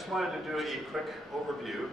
just wanted to do a quick overview,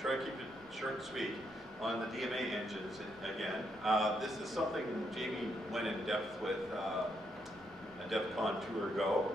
try to keep it short and sweet, on the DMA engines again. Uh, this is something Jamie went in depth with uh, a DEF CON tour ago,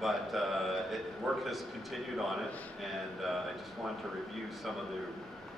but uh, it, work has continued on it, and uh, I just wanted to review some of the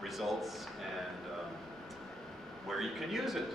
results and um, where you can use it.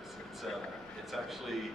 It's, it's, uh, it's actually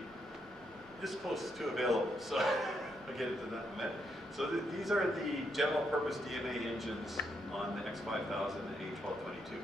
this close to available, so I'll get into that in a minute. So th these are the general purpose DMA engines on the X5000 and A1222.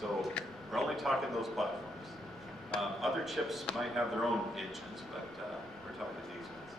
So we're only talking those platforms. Um, other chips might have their own engines, but uh, we're talking these ones.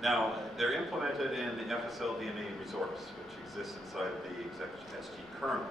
Now, they're implemented in the FSL DMA resource, which exists inside the SG kernel.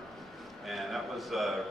And that was uh,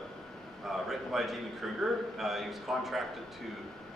uh, written by Jamie Krueger. Uh, he was contracted to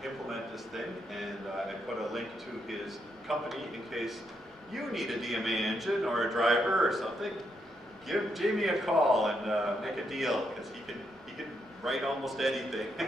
implement this thing, and uh, I put a link to his company in case you need a DMA engine or a driver or something. Give Jamie a call and uh, make a deal, because he can, he can write almost anything. he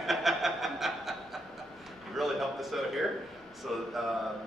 really helped us out here. So, uh,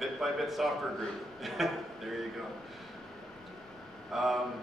BITbyBIT software group. there you go. Um,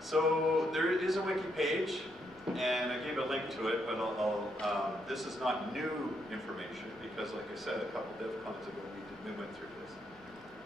so there is a wiki page and I gave a link to it, but I'll, I'll, um, this is not new information because, like I said, a couple DevCons ago we, did, we went through this.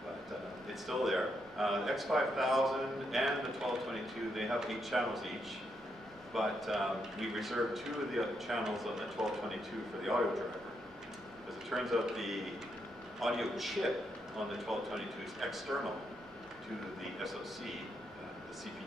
But uh, it's still there. Uh, the X5000 and the 1222, they have eight channels each, but um, we reserved two of the channels on the 1222 for the audio driver. Because it turns out the audio chip on the 1222 is external to the SoC, uh, the CPU.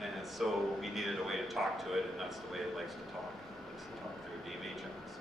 And so we needed a way to talk to it, and that's the way it likes to talk. It likes to talk through DMA channels.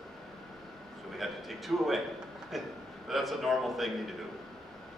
So we had to take two away. but that's a normal thing you do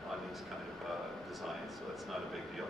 on these kind of uh, designs, so that's not a big deal.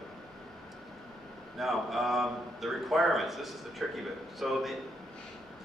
Now, um, the requirements, this is the tricky bit. So the,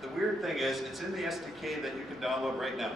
the weird thing is, it's in the SDK that you can download right now.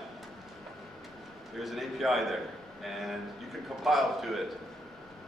There's an API there, and you can compile to it.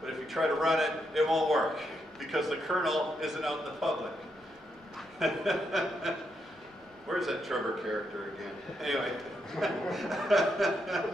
But if you try to run it, it won't work because the kernel isn't out in the public. Where's that Trevor character again? Anyway.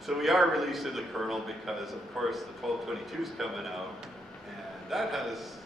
so we are releasing the kernel because, of course, the 1222 is coming out, and that has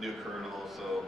new kernel, so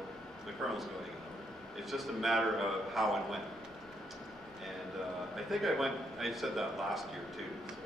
the kernel's going out. It's just a matter of how and when. And uh, I think I went, I said that last year too. So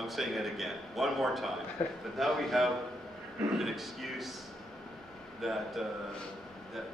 I'm saying it again, one more time. But now we have an excuse that, uh, that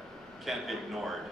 can't be ignored.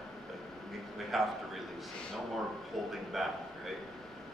We, we have to release it. No more holding back, right?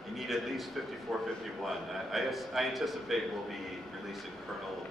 You need at least 5451. I, I, I anticipate we'll be releasing kernel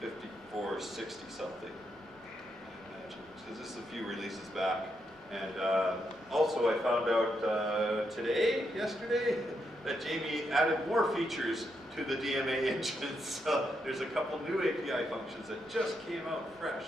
5460 something, I imagine. Because this is a few releases back. And uh, also I found out uh, today, yesterday, that Jamie added more features to the DMA engine. So there's a couple new API functions that just came out fresh.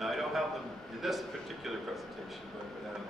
Now I don't have them in this particular presentation, but um,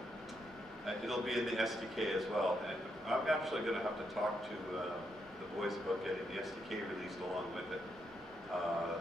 uh, it'll be in the SDK as well. And I'm actually going to have to talk to uh, the boys about getting the SDK released along with it. Uh,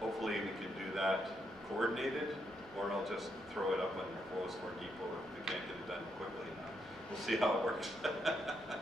hopefully we can do that coordinated, or I'll just throw it up on the OS4 Depot if we can't get it done quickly enough. We'll see how it works.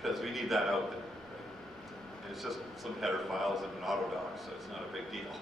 Because we need that out there it's just some header files and an autodoc, so it's not a big deal.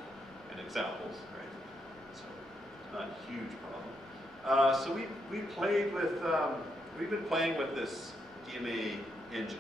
And examples, right? So not a huge problem. Uh, so we, we played with, um, we've been playing with this DMA engine,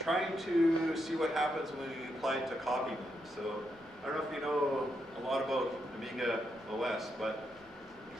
trying to see what happens when we apply it to CopyMem. So I don't know if you know a lot about Amiga OS, but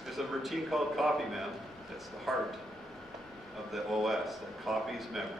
there's a routine called copy mem That's the heart of the OS that copies memory,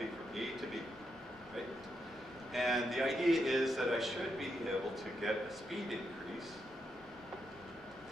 copy from A to B, right? And the idea is that I should be able to get a speed increase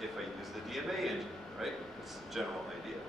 if I use the DMA engine, right? That's the general idea.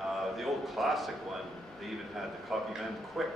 Uh, the old classic one, they even had the CopyMem quick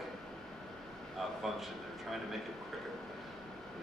uh, function. They're trying to make it quicker.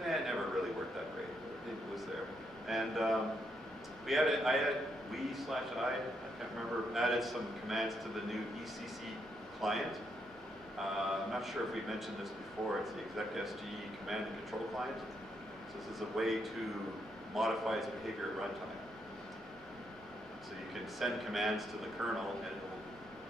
That never really worked that great, it was there. And um, we added, I added, we slash I, I can't remember, added some commands to the new ECC client. Uh, I'm not sure if we mentioned this before. It's the exec-sg command and control client. So this is a way to modify its behavior at runtime. So you can send commands to the kernel and it will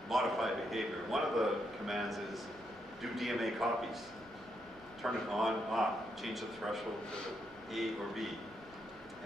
modify behavior. One of the commands is do DMA copies. turn it on, off, change the threshold to A or B.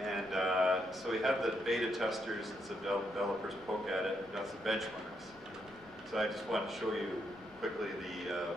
And uh, so we have the beta testers and some developers poke at it, and got some benchmarks. So I just want to show you quickly the, uh,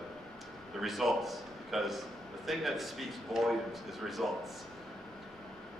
the results, because the thing that speaks volumes is results.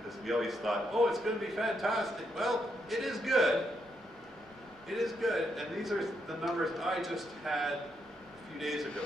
Because we always thought, oh, it's going to be fantastic. Well, it is good. It is good, and these are the numbers I just had a few days ago.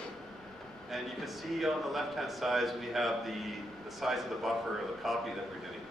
And you can see on the left-hand side, we have the, the size of the buffer of the copy that we're doing.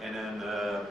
And then the,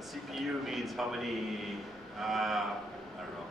the CPU means how many, uh,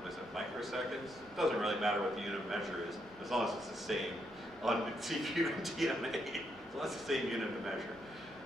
Is it microseconds? It doesn't really matter what the unit of measure is, as long as it's the same on CPU and DMA. As it's the same unit of measure.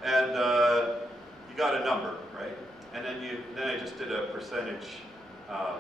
And uh, you got a number, right? And then you, then I just did a percentage, um,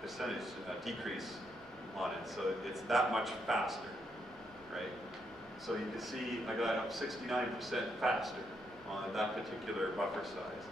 percentage uh, decrease on it, so it's that much faster, right? So you can see I got up 69% faster on that particular buffer size.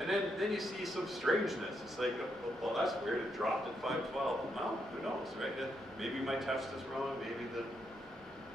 And then, then you see some strangeness. It's like, well, that's weird, it dropped at 512. Well, who knows, right? Maybe my test is wrong, maybe the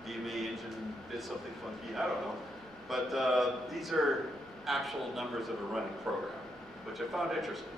DMA engine did something funky, I don't know. But uh, these are actual numbers of a running program, which I found interesting.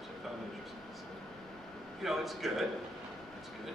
Which I found interesting. So, you know, it's good. It's good.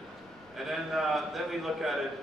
And then, uh, then we look at it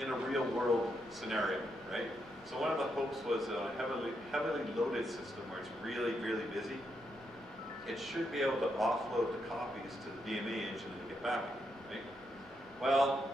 in a real world scenario, right? So one of the hopes was a heavily, heavily loaded system where it's really, really busy. It should be able to offload the copies to the DMA engine and get back, right? Well,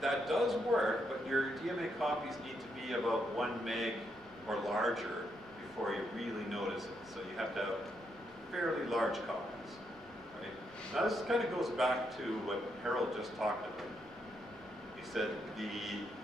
that does work, but your DMA copies need to be about one meg or larger before you really notice it. So you have to have fairly large copies, right? Now this kind of goes back to what Harold just talked about. He said the,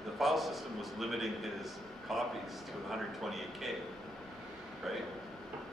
the file system was limiting his copies to 128K, right?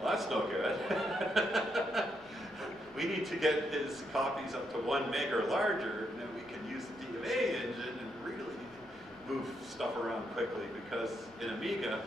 Well, that's no good. we need to get his copies up to one meg or larger, and then we can use the DMA engine and really move stuff around quickly because in Amiga,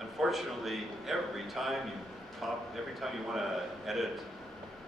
unfortunately, every time you cop, every time you want to edit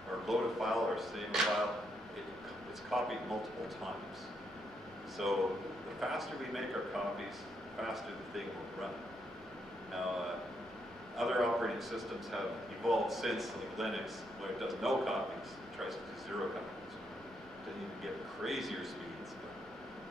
or load a file or save a file, it, it's copied multiple times. So the faster we make our copies, the faster the thing will run. Now, uh, other operating systems have evolved since, like Linux, where it does no copies, it tries to do zero copies. It Doesn't even get crazier speeds.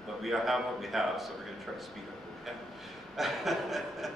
But we have what we have, so we're going to try to speed up what we have.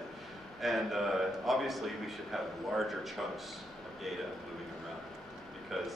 and uh, obviously, we should have larger chunks of data moving around because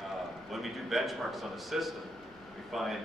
um, when we do benchmarks on the system, we find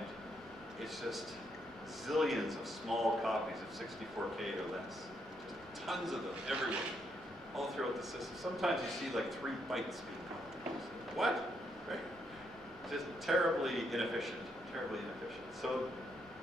it's just zillions of small copies of 64K or less. Tons of them everywhere, all throughout the system. Sometimes you see like three bytes being copied. What? Right? Just terribly inefficient, terribly inefficient. So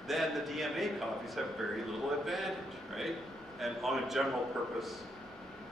then the DMA copies have very little advantage, right? And on a general purpose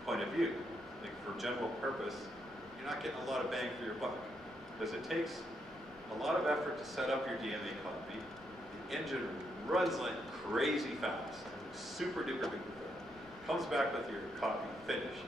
point of view, like for general purpose, you're not getting a lot of bang for your buck because it takes a lot of effort to set up your DMA copy. The engine runs like crazy fast, super duper duper. Comes back with your copy finished,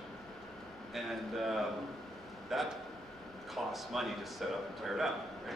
and um, that costs money to set up and tear down, right?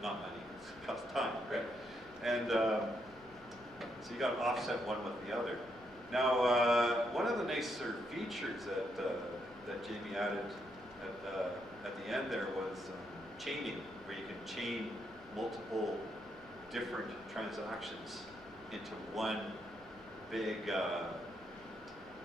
Not money, it costs time, right? And um, so you got to offset one with the other. Now, uh, one of the nicer features that uh, that Jamie added at, uh, at the end there was um, chaining, where you can chain multiple different transactions into one big uh,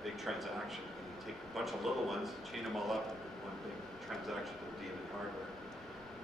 big transaction. And you take a bunch of little ones, chain them all up into one big transaction of DMA hardware.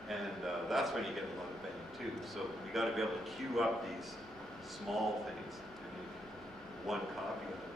And uh, that's when you get a lot of bang too. So we got to be able to queue up these small things to make one copy of them.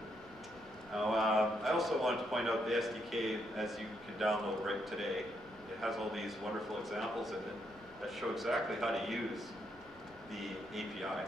Now, uh, I also wanted to point out the SDK, as you can download right today, it has all these wonderful examples in it that show exactly how to use the API.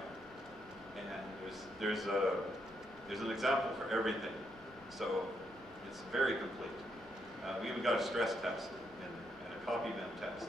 And there's, there's, a, there's an example for everything. So it's very complete. Uh, we even got a stress test and, and a copy mem test.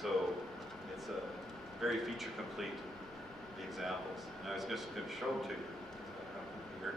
So it's a very feature complete, examples. And I was just going to show to you. Here.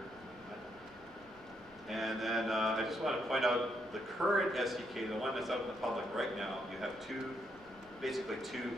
And then uh, I just want to point out the current SDK, the one that's out in the public right now, you have two, basically two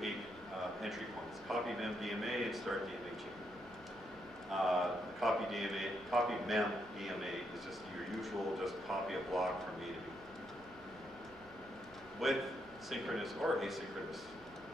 uh, entry points, copy mem DMA and start DMA. Uh, the copy DMA, copy mem DMA is just your usual, just copy a block from A to B. With synchronous or asynchronous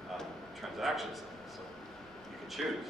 um, transactions, so you can choose.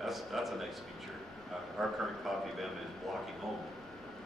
That's, that's a nice feature. Uh, Our current copy mem is blocking only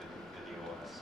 in, in the OS.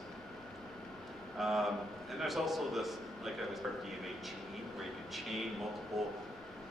Um, and there's also this, like I was, our DMA chain, where you can chain multiple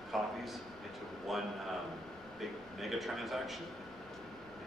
copies into one um, big mega transaction.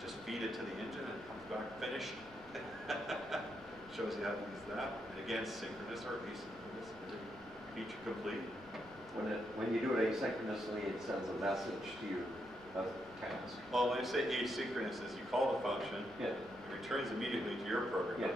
Just feed it to the engine and it comes back finished. Shows you how to use that. And again, synchronous or asynchronous, feature complete. When it, when you do it asynchronously, it sends a message to your a task. Well, when I say asynchronous, is you call the function, Yeah, it returns immediately to your program. yeah.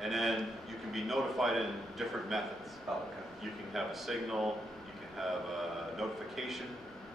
And then you can be notified in different methods. Oh, okay. You can have a signal, you can have a notification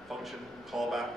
function, callback?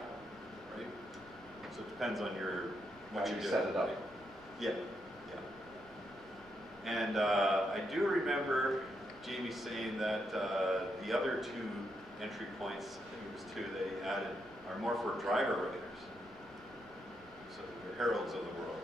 So it depends on your, How what you you do. set it up. Yeah, yeah. And uh, I do remember Jamie saying that uh, the other two entry points, I think it was two they added, are more for driver writers. So the Harolds of the world,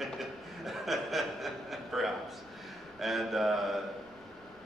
right? Perhaps. And uh,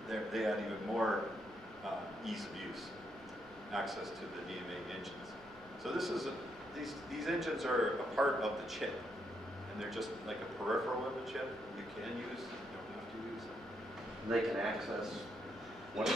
they're- they add even more uh, ease of use, access to the DMA engines. So this is, a- these, these engines are a part of the chip, and they're just like a peripheral of the chip. You can use, you don't have to use them. They can access what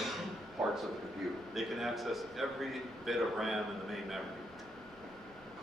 parts of the computer, They can access every bit of RAM in the main memory.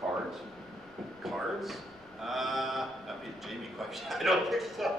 cards. Cards? Uh, that'd be a Jamie question. I don't think so.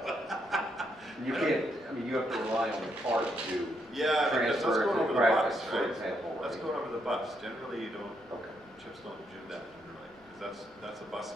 You can't, I mean, you have to rely on the card to Yeah, transfer it to over the bus, graphics, for right? example, right? That's going over the bus. Generally, you don't, Okay. chips don't do that that's, that's a bus.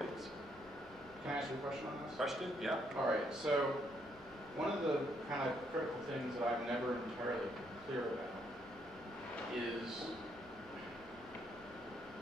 Right, Can I ask you a question on this? Question? Yeah? All right, so one of the kind of critical things that I'm never entirely clear about is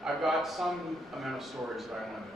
I've got some amount of storage that I want to move.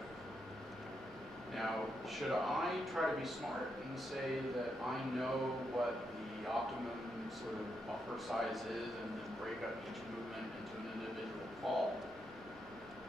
Now, should I try to be smart and say that I know what the optimum sort of buffer size is and then break up each movement into an individual call?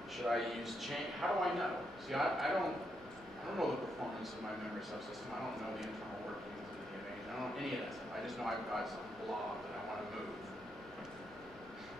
Should I use chain, how do I know? See, I, I don't, I don't know the performance of my memory subsystem. I don't know the internal workings of the DMA. I don't know any of that stuff. I just know I've got some blob that I want to move.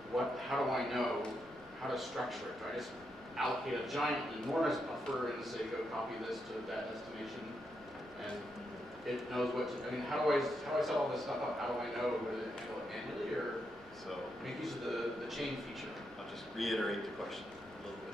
What, how do I know how to structure it? Do I just allocate a giant, enormous buffer and say, go copy this to that destination? And it knows what to, I mean, how do I, how do I set all this stuff up? How do I know whether to handle it manually or So make use of the, the chain feature? I'll just reiterate the question, a little bit,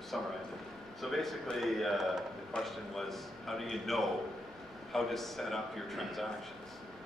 summarize it. So basically, uh, the question was, how do you know how to set up your transactions?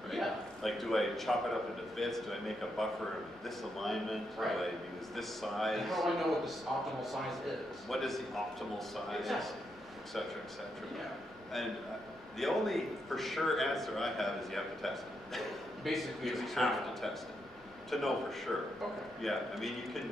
right? Yeah. Like, do I chop it up into bits? Do I make a buffer of this alignment? Right. Do I use this size? And how do I know what this optimal size is? What is the optimal size? Exactly. Et cetera, et cetera. Yeah. And uh, the only for sure answer I have is you have to test it. Basically, You have to test it to know for sure. Okay. Yeah, I mean, you can,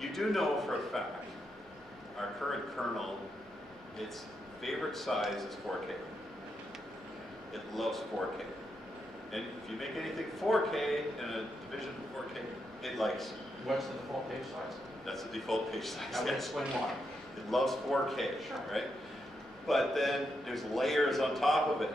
you do know for a fact, our current kernel, its favorite size is 4K. It loves 4K. And if you make anything 4K in a division of 4K, it likes it. What's the default page size? That's the default page That size. would yes. explain why. It loves 4K, Sure. right? But then there's layers on top of it,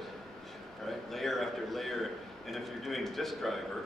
right? Layer after layer. And if you're doing disk driver,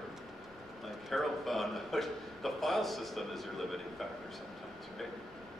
like Harold found out, the file system is your limiting factor sometimes, right?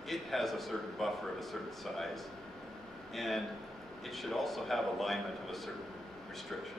It has a certain buffer of a certain size, and it should also have alignment of a certain restriction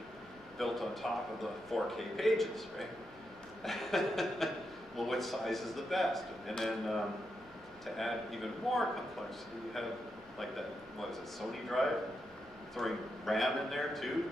built on top of the 4K pages, right? well, what size is the best? And then um, to add even more complexity, you have like that, what is it, Sony drive? Throwing RAM in there too,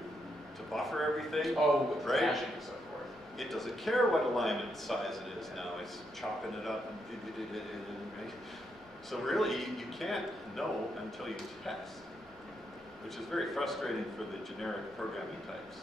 to buffer everything. Oh, Right. caching and so forth. It doesn't care what alignment size it is now, it's chopping it up and? So really, you- you can't know until you test, which is very frustrating for the generic programming types.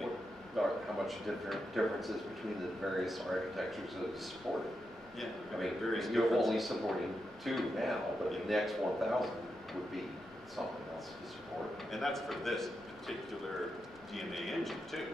right? What how much different differences between the various architectures that is supported? Yeah, I mean, various you're only supporting two now, but the next one thousand would be something else to support. And that's for this particular DMA engine too.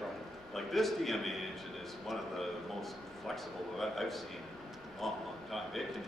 Like this DMA engine is one of the most flexible that I've seen in a long, long time. It can,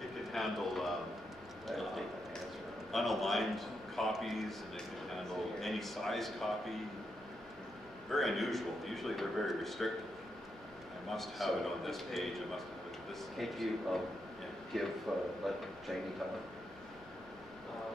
it can handle um, I don't think that answer. unaligned copies, and it can handle any size copy. Very unusual, usually they're very restrictive. I must have it on this page, I must have it on this. Can't you, um, Yeah. give, uh, let Jamie tell it? Um,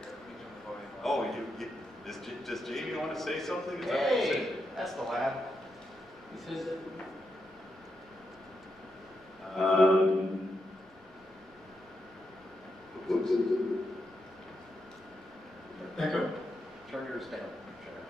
here, let me turn the volume up. Oh, you, you, does, Ja- does Jamie want to say something? Is that what you Hey, said? that's the lad. He says, Um, Echo. Turn yours down, Sharon.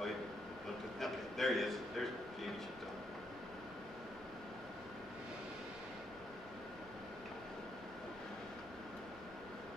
Oh, you looked at- okay, there he is, there's Jamie Chipton.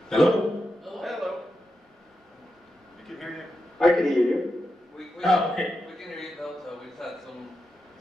Hello? Hello. We can hear you. I can hear you. we, we, Oh, okay. we can hear you though, so we've had some,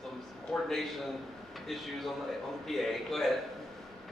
some coordination issues on the, on the PA. Go ahead.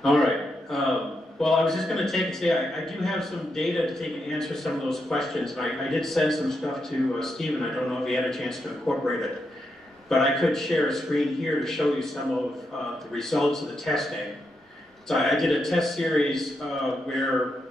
All right. Um, well, I was just gonna take and say, I, I do have some data to take and answer some of those questions. I, I did send some stuff to uh, Steven. I don't know if he had a chance to incorporate it. But I could share a screen here to show you some of, uh, the results of the testing. So I I did a test series, uh, where,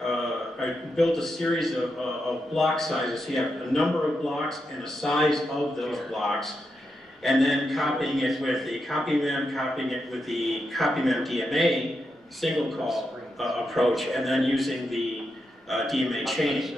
uh, I built a series of, uh, of block sizes. So you have a number of blocks and a size of those blocks. And then copying it with the copy mem, copying it with the copy mem DMA, single call uh, approach, and then using the uh, DMA chaining.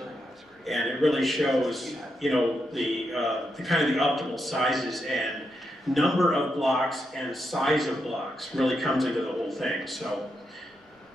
And it really shows, you know, the, uh, the kind of the optimal sizes and number of blocks and size of blocks really comes into the whole thing, so.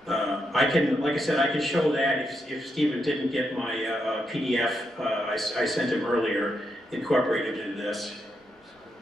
Uh, I can, like I said, I can show that if, if Steven didn't get my uh, uh, PDF, I, I sent him earlier, incorporated into this.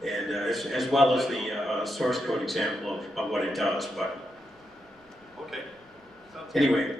And as, as well as the source code example of, of what it does, but. Anyway,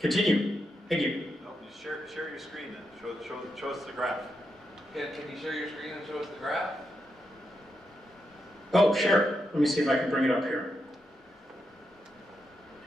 continue, thank you. No, you share, share your screen then, show, show, show us the graph. Can, can you share your screen and show us the graph? Oh, sure, let me see if I can bring it up here.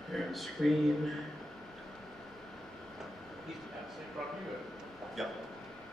Here on the screen, He's the same problem you Yeah, have.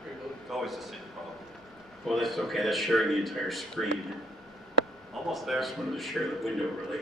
Here you go. it's always the same problem. well, that's okay, that's sharing the entire screen. Almost there. I there. just wanted to share the window really.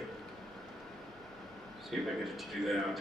See if I get it to do that.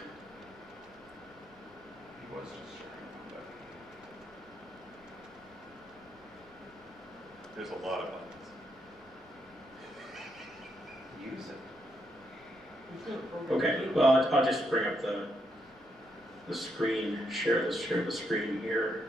He was just sharing, but. There's a lot of buttons. Use it. Okay, well, I'll- I'll just bring up the, the screen, share the, share the screen here.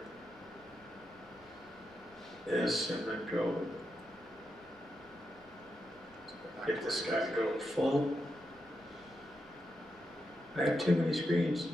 This, and then go. Get this guy to go full. I have too many screens.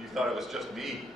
You thought it was just me.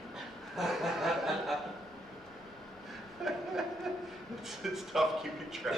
It's, it's tough keeping track.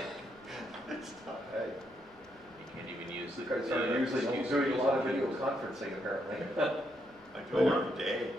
It's tough. Hey, You can't even use the- you guys are usually doing a lot of video conferencing apparently. I do it every day.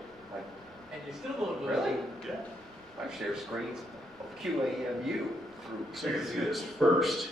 And you still don't know. Really? Yeah. I share screens of QEMU through. So I gotta do this first.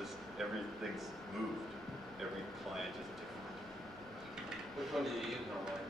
Just, everything's moved. Every client is different. Which one do you use normally?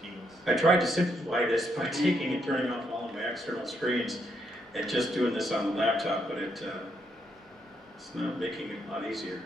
Teams. I tried to simplify this by taking and turning off all of my external screens and just doing this on the laptop, but it, uh, it's not making it a lot easier.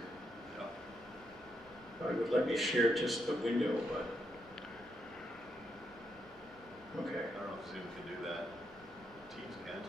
Yeah. It would let me share just the window, but. Okay, I don't know if Zoom can do that. Teams can.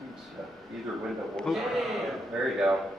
Teams, yeah, Either window will. Yeah. There you go.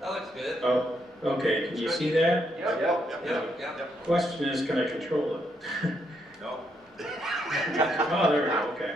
That looks good. oh, okay, can you see that? Yep. Yep, Yep, yep. Question is, can I control it? No. Oh, there we go, okay.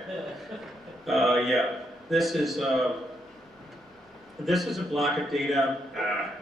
Uh, yeah, this is, uh, this is a block of data, ah,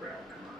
crap, come on.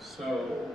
So,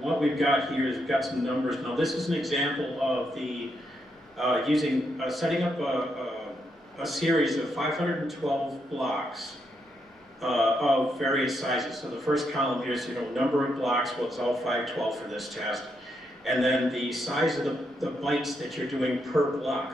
what we've got here is we've got some numbers. Now, this is an example of the, uh, using, uh, setting up a, a, a series of 512 blocks uh, of various sizes. So the first column here is, you know, number of blocks, well, it's all 512 for this test. And then the size of the, the bytes that you're doing per block.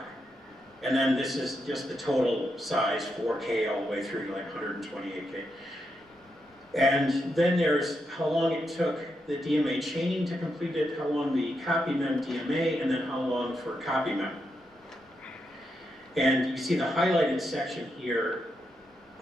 And then this is just the total size, 4K all the way through to like 128K. And then there's how long it took the DMA chaining to complete it, how long the copy mem DMA, and then how long for copy mem. And you see the highlighted section here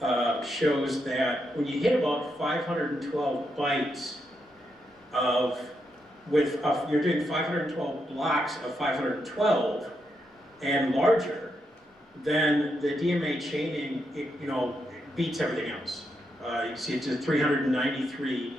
uh, shows that when you hit about 512 bytes of, with, you're doing 512 blocks of 512 and larger, then the DMA chaining, it, you know, beats everything else. Uh, you see it's at 393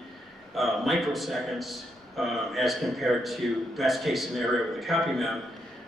uh, microseconds uh, as compared to best case scenario with the copy mem,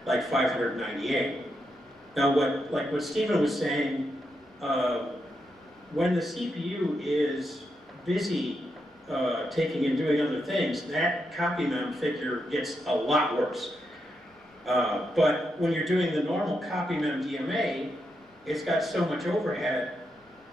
like 598. Now, what, like what Steven was saying, uh, when the CPU is busy uh, taking and doing other things, that copy mem figure gets a lot worse. Uh, but when you're doing the normal copy mem DMA, it's got so much overhead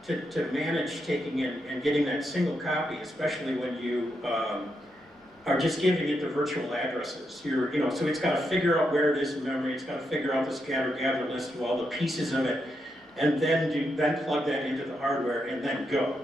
to, to manage taking in and getting that single copy, especially when you um, are just giving it the virtual addresses. You're, you know, so it's got to figure out where it is in memory. It's got to figure out the scatter gather list of all the pieces of it, and then do then plug that into the hardware and then go.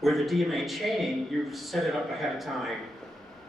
Where the DMA chain, you've set it up ahead of time,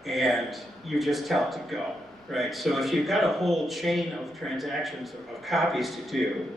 and you just tell it to go, right? So if you've got a whole chain of transactions of copies to do,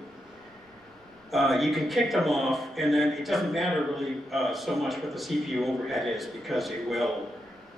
uh, you can kick them off, and then it doesn't matter really uh, so much what the CPU overhead is because it will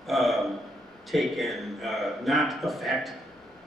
um, take and uh, not affect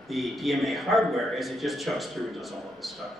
the DMA hardware as it just chugs through and does all of the stuff.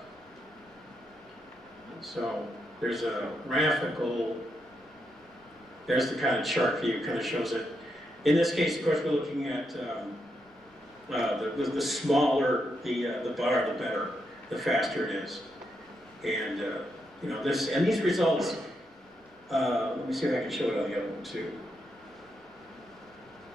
So there's a graphical, there's the kind of chart view, kind of shows it. In this case, of course, we're looking at um, uh, the, the- smaller the, uh, the bar, the better, the faster it is. And, uh, you know, this, and these results, uh, let me see if I can show it on the other one too.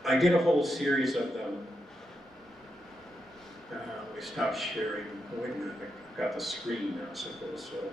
I did a whole series of them. Uh, let me stop sharing. Oh, Wait a minute, I've got the screen now, I suppose, so.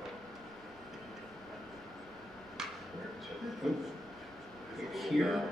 Here.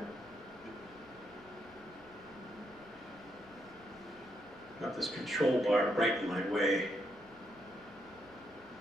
Got this control bar right in my way.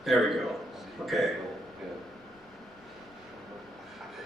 There we go. Okay.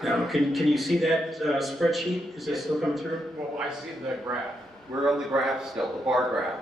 Now, can, can you see that uh, spreadsheet? Is that still coming through? Well, I see the graph. We're on the graph still, the bar graph.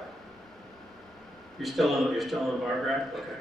You're still on, you're still on the bar graph? Okay.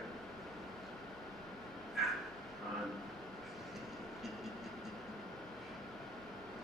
Um,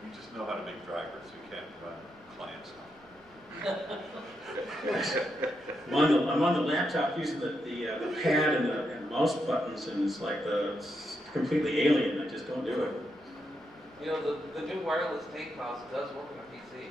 We just know how to make drivers, we can't run clients. I'm on the, I'm on the laptop using the, the, uh, the pad and the, and mouse buttons, and it's like the, it's completely alien, I just don't do it. You know, the, the new wireless tank mouse does work on a PC.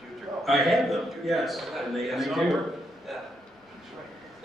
Computer. I have them, yes, and they, and they do. Yeah.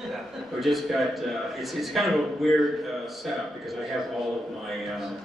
Yeah. We just got, uh, it's, it's kind of a weird, uh, setup, because I have all of my, um,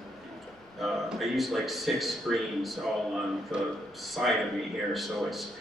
uh, I use like six screens all on the side of me here, so it's,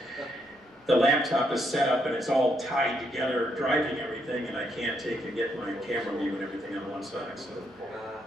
the laptop is set up and it's all tied together, driving everything, and I can't take and get my camera view and everything on one side, so. Uh,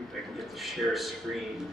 If I can get the share screen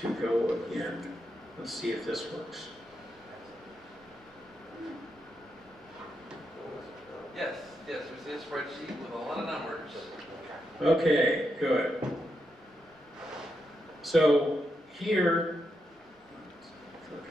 to go again. Let's see if this works. Yes, yes, we see a spreadsheet with a lot of numbers. Okay, good. So here, click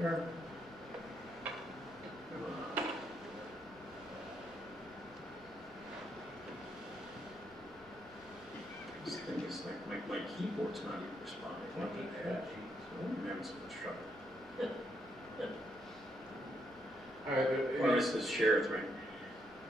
there. Come on. This thing is like, my, my keyboard's not even responding, what the heck? So I'm having some trouble. All right, but- Or is this share thing?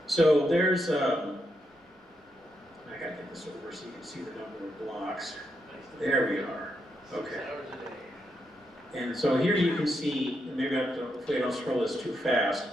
So there's, um, I gotta get this over so you can see the number of blocks. There we are, okay. Hours a day. And so here you can see, maybe I hopefully I don't scroll this too fast.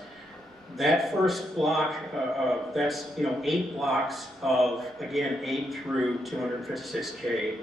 That first block, uh, uh, that's, you know, eight blocks of, again, eight through two hundred and fifty-six K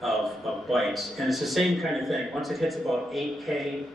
of, of bytes. And it's the same kind of thing. Once it hits about eight K,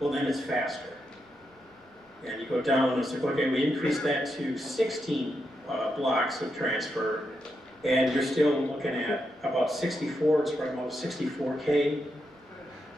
well, then it's faster. And you go down, and like, okay, we increase that to sixteen, uh, blocks of transfer. And you're still looking at about sixty-four, it's probably about sixty-four K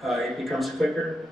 uh, it becomes quicker.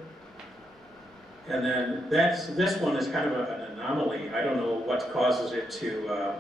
And then that's, this one is kind of a- an anomaly. I don't know what causes it to, uh,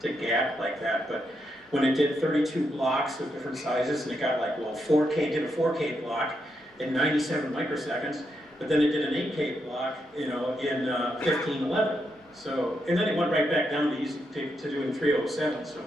to gap like that, but when it did thirty-two blocks of different sizes, and it got like, well, four K, did a four K block in ninety-seven microseconds, but then it did an eight K block, you know, in uh, fifteen eleven. So, and then it went right back down to using, to, to doing three oh seven, so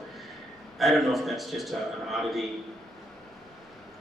I don't know if that's just a- an oddity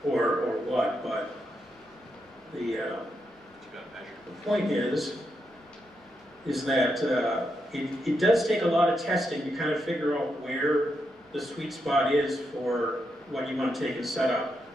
or, or what, but the, uh. The point is, is that uh, it, it does take a lot of testing to kind of figure out where the sweet spot is for what you want to take and set up.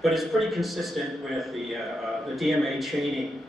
But it's pretty consistent with the, uh, uh, the DMA chaining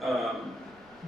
um,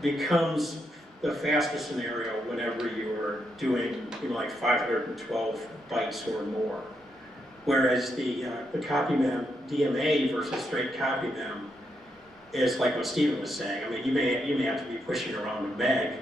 becomes the fastest scenario whenever you're doing, you know, like 512 bytes or more. Whereas the, uh, the copy mem DMA versus straight copy mem is like what Steven was saying. I mean, you may, you may have to be pushing around a meg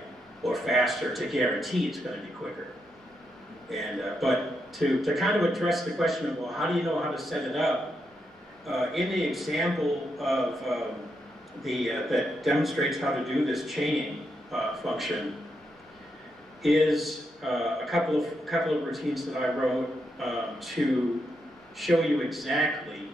or faster to guarantee it's gonna be quicker. And, uh, but to, to kind of address the question of, well, how do you know how to set it up? Uh, in the example of, um, the, uh, that demonstrates how to do this chaining, uh, function is, uh, a couple of, a couple of routines that I wrote, um, to show you exactly,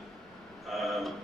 um,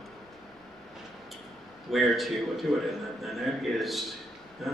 where to do it, and and that is, uh,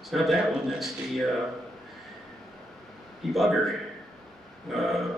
it's not that one, that's the uh, debugger. Uh,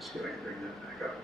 See if I can bring that back up.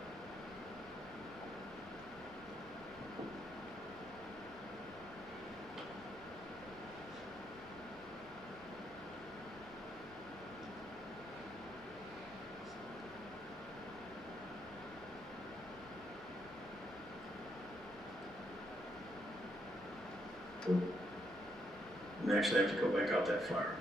And actually, I have to go back out that far.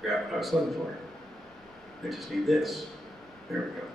Grab what I was looking for. I just need this. There we go.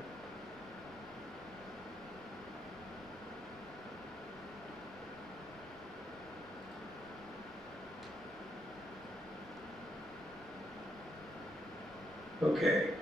Okay,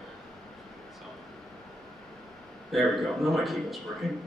there we go. Now my keyboard's working.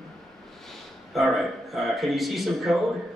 All right, uh, can you see some code?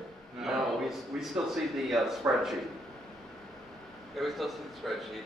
No, we, we still see the uh, spreadsheet. Yeah, we still see the spreadsheet.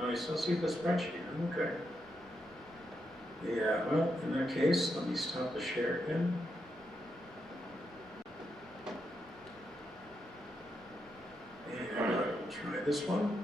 Oh, you still see the spreadsheet, okay. Yeah, well, in that case, let me stop the share again. And I will try this one.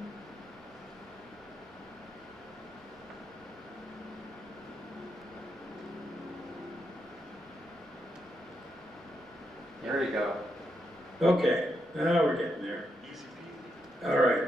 There you go. Okay, now we're getting there. All right,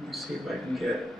let me see if I can get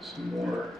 some more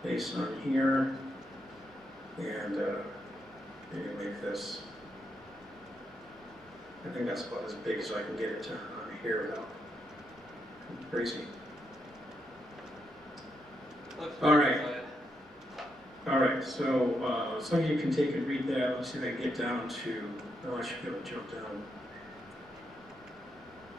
space on here. And, uh, maybe make this, I think that's about as big as I can get it to on here without crazy. All right. All right, so, uh, some of you can take and read that, let's see if I can get down to, oh, I should be able to jump down.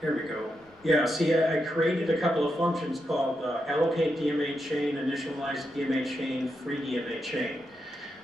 Here we go. Yeah, see, I I created a couple of functions called uh, allocate DMA chain, initialize DMA chain, free DMA chain.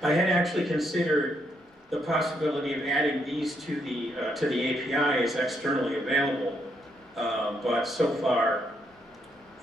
I had actually considered the possibility of adding these to the, uh, to the API as externally available. Uh, But so far,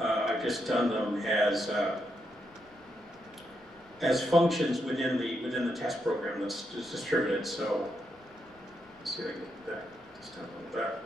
uh, I've just done them as, uh, as functions within the, within the test program that's distributed, so. Let's see if I can get that, this down a little bit.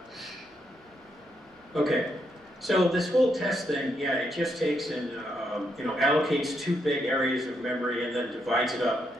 Okay, so this whole test thing, yeah, it just takes and, um, you know, allocates two big areas of memory and then divides it up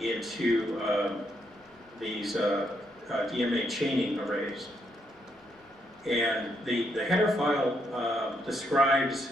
into, um, these, uh, uh, DMA chaining arrays. And the, the header file, uh, describes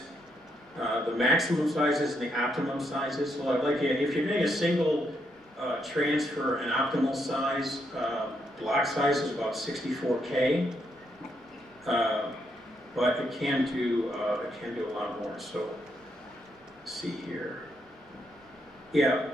uh, the maximum sizes and the optimum sizes. So like, uh, if you're doing a single uh, transfer, an optimal size, uh, block size is about 64K. Uh, But it can do, uh, it can do a lot more, so, see here. Yeah,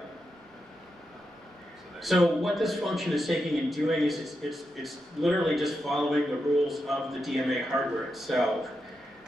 so what this function is taking and doing is it's, it's, it's literally just following the rules of the DMA hardware itself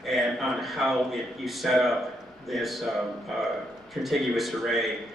and on how it, you set up this um, uh, contiguous array.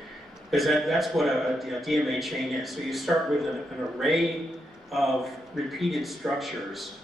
Because that, that's what a, a DMA chain is. So you start with an, an array of repeated structures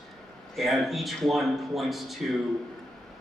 And each one points to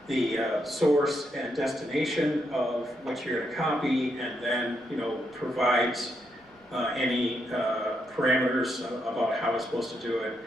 the uh, source and destination of what you're gonna copy, and then, you know, provides uh, any uh, parameters about how it's supposed to do it,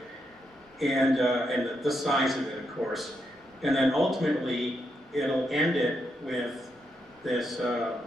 and, uh, and the- the size of it, of course. And then ultimately, it'll end it with this, uh,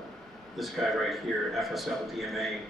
this guy right here, FSL DMA,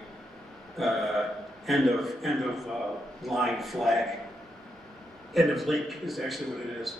uh, end of, end of uh, line flag. End of link is actually what it is.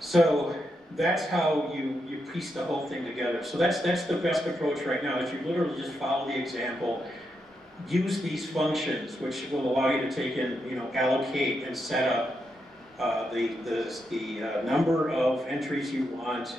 So that's how you, you piece the whole thing together. So that's, that's the best approach right now, is you literally just follow the example, use these functions, which will allow you to take in, you know, allocate and set up uh, the, the, the uh, number of entries you want,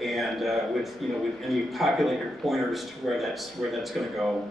and uh, with, you know, with, and you populate your pointers to where that's, where that's gonna go.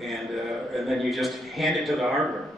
And, uh, and then you just hand it to the hardware.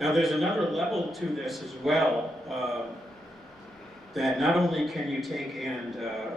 Now, there's another level to this as well, um, that not only can you take and, uh,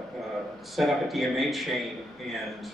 set up a DMA chain and,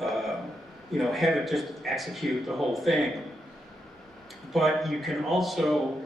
um, you know, have it just execute the whole thing, but you can also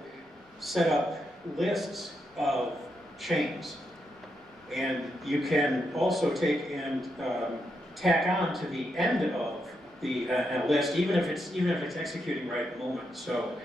set up lists of chains. And you can also take and um, tack on to the end of the, uh, list, even if it's, even if it's executing right at the moment. So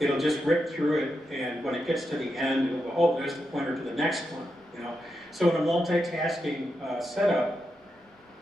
it'll just rip through it, and when it gets to the end, it'll go, oh, there's the pointer to the next one, you know? So in a multitasking uh, setup,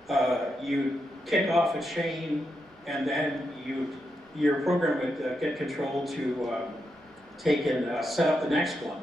uh, you kick off a chain, and then you, your program would uh, get control to um, take and uh, set up the next one.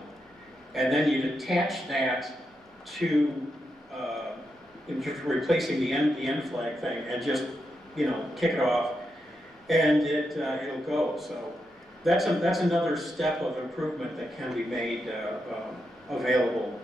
And then you'd attach that to, uh, in just replacing the end, the end flag thing, and just, you know, kick it off, and it, uh, it'll go, so. That's a, that's another step of improvement that can be made, uh, um, available,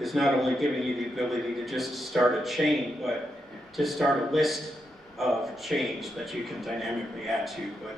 is not only giving you the ability to just start a chain, but to start a list of chains that you can dynamically add to, but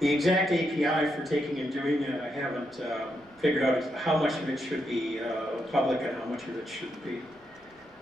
the exact API for taking and doing that, I haven't um, figured out how much of it should be uh, public and how much of it should be,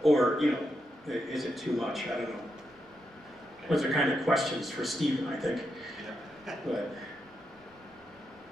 or, you know, is it too much? I don't know. Those are kind of questions for Steven, I think, but.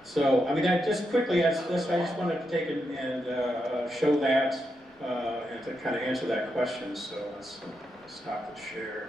So, I mean, I just quickly, that's, that's, I just wanted to take and, and uh, show that, uh, and to kind of answer that question, so let's stop the share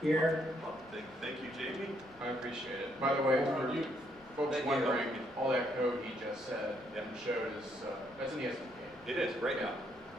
here. Thank, thank you, Jamie. I appreciate it. By the way, for you folks Thank you. wondering, all that code he just said Yeah. and showed is, uh, that's in the SDK. It is, right now,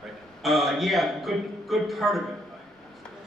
right? Uh, yeah, good, good part of it.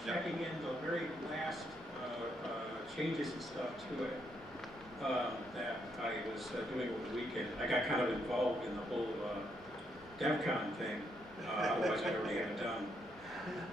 Yeah. Checking in the very last, uh, uh, changes and stuff to it, um, that I was uh, doing over the weekend. I got kind of involved in the whole, uh, DevCon thing, uh, otherwise I'd already have it done.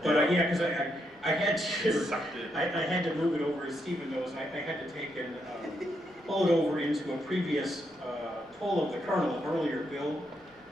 But, uh, yeah, cause I, I, I had to, I, I had to move it over, as Steven knows, I, I had to take and, um, pull it over into a previous, uh, pull of the kernel, an earlier build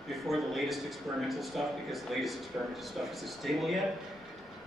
before the latest experimental stuff, because the latest experimental stuff isn't stable yet.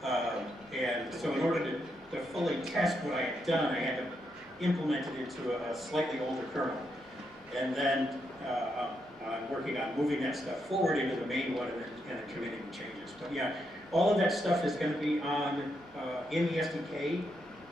Um, and so in order to, to fully test what I had done, I had to implement it into a, a slightly older kernel. And then, uh, I'm working on moving that stuff forward into the main one and then, and then committing the changes. But yeah, all of that stuff is gonna be on, uh, in the SDK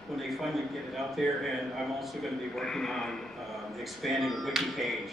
when they finally get it out there, and I'm also gonna be working on, um, expanding the wiki page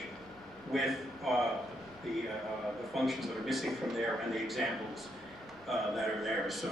with, uh, the, uh, the functions that are missing from there and the examples, uh, that are there, so.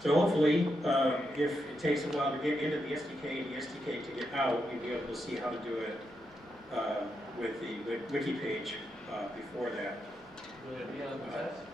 So hopefully, uh, if it takes a while to get into the SDK, and the SDK to get out, you'll be able to see how to do it, uh, with the wiki page, uh, before that. Will it be on the test?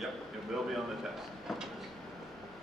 Yep, it will be on the test.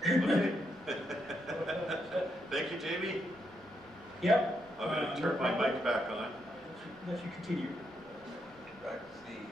Okay. Thank you, Jamie. Yep. I'm Uh, gonna turn my mic back on. Let you continue. Back to Steve.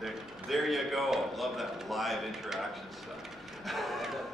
There, there you go. Love that live interaction stuff.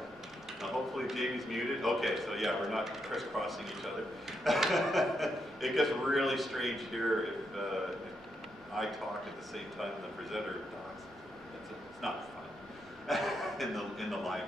Now, hopefully Jamie's muted. Okay, so yeah, we're not crisscrossing each other. It gets really strange here if, uh, if I talk at the same time the presenter talks. It's, not fun in the, in the room.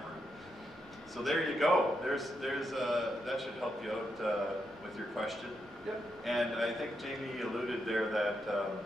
So there you go. There's, there's, uh, that should help you out, uh, with your question. Yep. And I think Jamie alluded there that, um,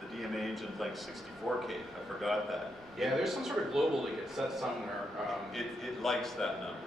the DMA engine's like 64K. I forgot that. Yeah, there's some sort of global that gets set somewhere. Um, It, it likes that number.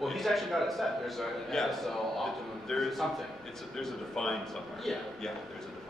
well, he's actually got it set. There's a- an Yeah. FSL optimum There is- something. It's, a- there's a define somewhere. Yeah. Yeah, there's a define.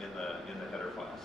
in the, in the header files.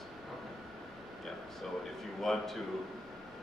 Yeah, so if you want to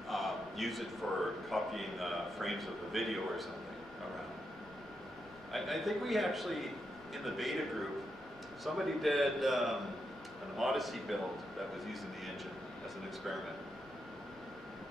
um, use it for copying uh, frames of the video or something around. I, I think we actually, in the beta group, somebody did um, an Odyssey build that was using the engine as an experiment.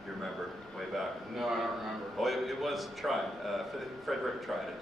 You remember, way back? No, I don't remember. Oh, it, it was tried. Uh, Frederick tried it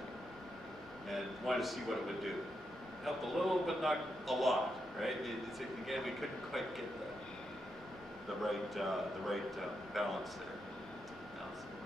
and wanted to see what it would do. Helped a little, but not a lot, right? It, it's, again, we couldn't quite get the, the right, uh, the right uh, balance there.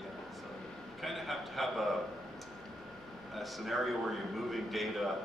Yeah, so you kind of have to have a, a scenario where you're moving data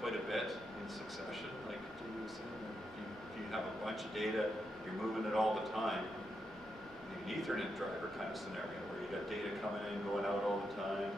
quite a bit in succession, like. If you, if you have a bunch of data, you're moving it all the time, an Ethernet driver kind of scenario where you got data coming in, going out all the time,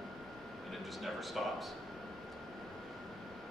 and it just never stops.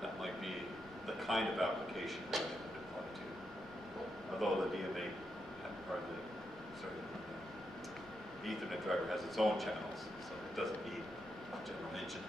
That might be the kind of application that it would apply to. Although the DMA, or the, sorry, the Ethernet driver has its own channels, so it doesn't need a general engine.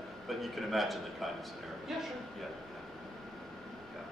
But you can imagine the kind of scenario. Yeah, sure. Yeah, yeah. Yeah.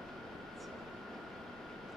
So,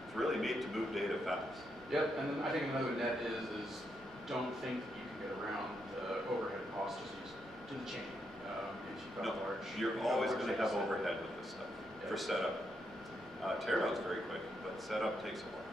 It's really neat to move data fast. Yep, and then I think another net is, is don't think that you can get around the overhead cost just use to the chain. Um, if you've got No, large. You're you know, always gonna have overhead with this stuff, for setup. Uh, teardown's very quick, but setup takes a while, yeah.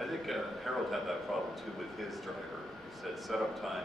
I think uh, Harold had that problem too with his driver. He said setup time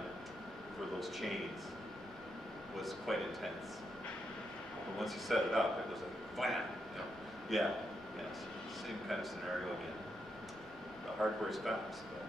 for those chains was quite intense. But once you set it up, it was like, wham! Yeah, yes, same kind of scenario again. The hardware's fast, but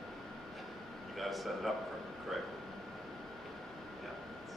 you gotta set it up cor- correctly. Yeah,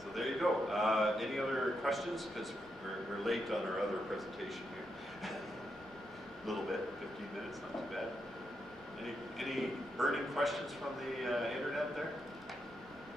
so there you go. Uh, any other questions? Because we're, we're late on our other presentation here. A Little bit, fifteen minutes, not too bad. Any, any burning questions from the, uh, internet there?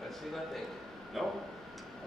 I see nothing. No?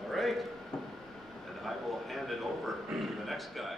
All right. And I will hand it over to the next guy.